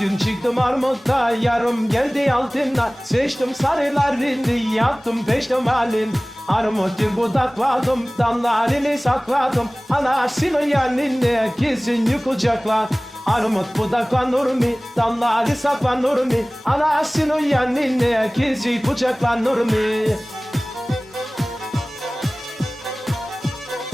Gün çıktım armutta yarım geldi altına Seçtim sarılarını yaptım peştemalin Armutu budakladım dallarını sakladım Anasının yanına kesin kucaklar Armut budaklanır mı? Dalları saklanır mı? Anasının yanına kızı kucaklanır mı?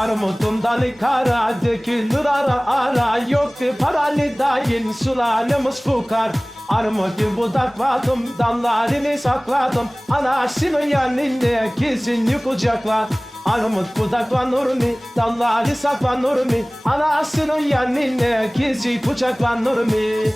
Armutun dalı kara dökülür ara ara Yoktu paralı dayın sulanımız fukar Armutu budakladım dallarını sakladım Anasının yanına kızını kucaklar Armut budaklanır mı? Dalları saklanır mı? Anasının yanına kızı kucaklanır mı?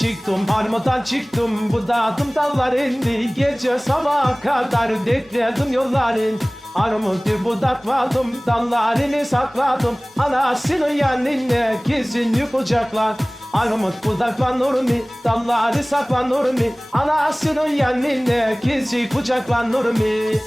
Çıktım harmadan çıktım budadım dallarını Gece sabaha kadar bekledim yolların Armutu budakladım dallarını sakladım Anasının yanına kızını kucaklar Armut budaklanır mı? Dalları saklanır mı? Anasının yanına kızı kucaklanır mı?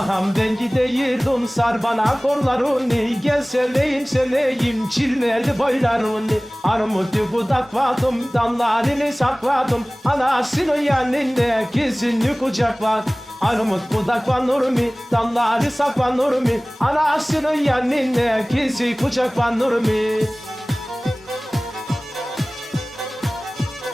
Aham ben gideyirdim sar bana kollarını Gel seveyim seveyim çilmeli boylarını Armutu budakladım dallarını sakladım Anasının yanında kızını kucaklar Armut budaklanır mı? Dalları saklanır mı? Anasının yanında kızı kucaklanır mı?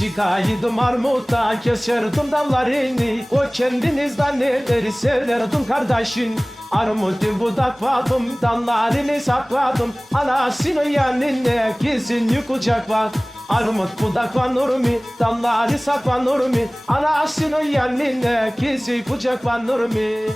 Çıkaydım armuta keserdim dallarını O kendinizden neleri severdim kardeşin Armutu budakladım dallarını sakladım Anasının yanına kızını kucaklar Armut budaklanır mı? Dalları saklanır mı? Anasının yanına kızı kucaklanır mı?